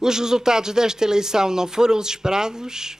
Os resultados desta eleição não foram os esperados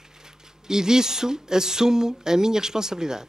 e disso assumo a minha responsabilidade.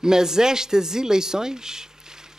Mas estas eleições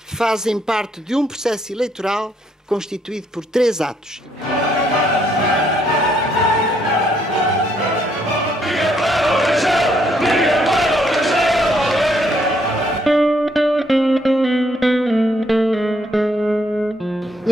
fazem parte de um processo eleitoral constituído por três atos.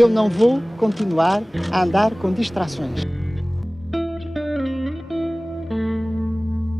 Eu não vou continuar a andar com distrações.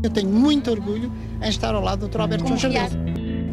Eu tenho muito orgulho em estar ao lado do Dr. Alberto João Jardim,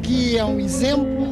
que é um exemplo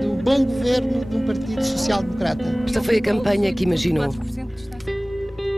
do bom governo de um Partido Social Democrata. Esta foi a campanha que imaginou.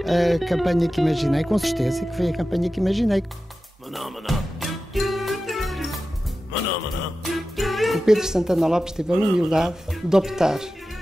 A campanha que imaginei, com certeza, que foi a campanha que imaginei. O Pedro Santana Lopes teve a humildade de optar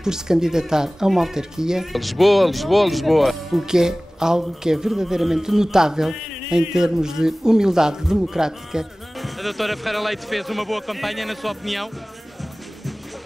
por se candidatar a uma autarquia, Lisboa, Lisboa, Lisboa. o que é algo que é verdadeiramente notável em termos de humildade democrática. A doutora Ferreira Leite fez uma boa campanha, na sua opinião?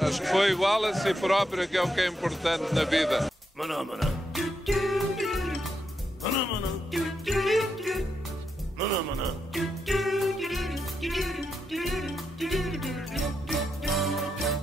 Acho que foi igual a si própria, que é o que é importante na vida.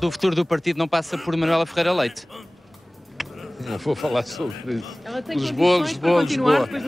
O futuro do partido não passa por Manuela Ferreira Leite. Não vou falar sobre isso. Ela tem Lisboa, condições Lisboa, para continuar Lisboa. depois